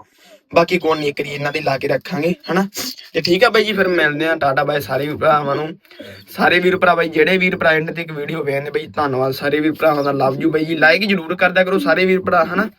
ਬਾਕੀ ਕੋਈ ਨਹੀਂ ਇੱਕ ਇਹਨਾਂ ਦੇ ਲਾ ਕੇ ਰੱਖਾਂਗੇ, ਹਨਾ? ਤੇ ਠੀਕ ਆ ਬਾਈ ਜੀ, ਫਿਰ ਮਿਲਦੇ ਆ ਟਾਟਾ ਬਾਈ ਸਾਰੇ ਵੀਰ ਭਰਾਵਾਂ ਨੂੰ। ਸਾਰੇ ਵੀਰ ਭਰਾ ਬਾਈ, ਜਿਹੜੇ ਵੀਰ ਭਰਾ ਐਂਡ ਤੇ ਇੱਕ ਵੀਡੀਓ ਵੇਖਦੇ ਬਾਈ, ਧੰਨਵਾਦ ਸਾਰੇ ਵੀਰ ਭਰਾਵਾਂ ਦਾ ਲਵ ਯੂ ਬਾਈ ਜੀ। ਲਾਈਕ ਜਰੂਰ ਕਰਦਿਆ ਕਰੋ ਸਾਰੇ ਵੀਰ ਭਰਾ, ਹਨਾ?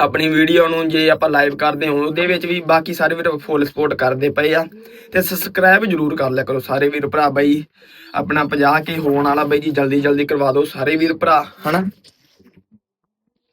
ਆਪਣੀ ਵੀਡੀਓ ਨੂੰ ਜੇ ਆਪਾਂ ਲਾਈਵ ਕਰਦੇ ਹਾਂ, ਉਹਦੇ ਵਿੱਚ ਵੀ ਬਾਕੀ ਸਾਰੇ ਵੀਰ ਫੁੱਲ ਸਪੋਰਟ ਕਰਦੇ ਪਏ ਆ। ਤੇ ਸਬਸਕ੍ਰਾਈਬ ਜਰੂਰ ਕਰ ਲਿਆ ਕਰੋ ਸਾਰੇ ਵੀਰ ਭਰਾ ਬਾਈ। ਆਪਣਾ 50 ਕੇ ਹੋਣ ਵਾਲਾ ਬਾਈ ਜੀ ਜਲਦੀ ਜਲਦੀ ਕਰਵਾ ਦਿਓ ਸਾਰੇ ਵੀਰ ਭਰਾ, ਹਨਾ?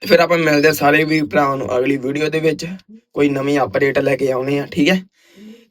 ਫਿਰ ਆਪਾਂ ਮਿਲਦੇ ਆ ਸਾਰੇ ਵੀਰ ਭਰਾਵਾਂ ਨੂੰ ਅਗਲੀ ਵੀਡੀਓ ਦੇ ਵਿੱਚ। ਕੋਈ ਨਵੀਂ ਅਪਡੇਟ ਲੈ ਕੇ ਆਉਣੇ ਆ, ਠੀਕ ਹੈ?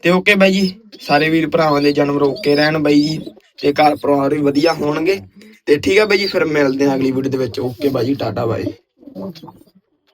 ਤੇ ਓਕੇ ਬਾਈ ਜੀ, ਸਾਰੇ ਵੀਰ ਭਰਾਵਾਂ ਦੇ ਜਨਮ ਰੋਕੇ ਰਹਿਣ ਬਾਈ ਜੀ, ਤੇ ਘਰ ਪਰਿਵਾਰ ਵੀ ਵਧੀਆ ਹੋਣਗੇ। ਤੇ ਠੀਕ ਹੈ ਬਾਈ ਜੀ, ਫਿਰ ਮਿਲਦੇ ਆ ਅਗਲੀ ਵੀਡੀਓ ਦੇ ਵਿੱਚ। ਓਕੇ ਬਾਈ ਜੀ, ਟਾਟਾ ਬਾਈ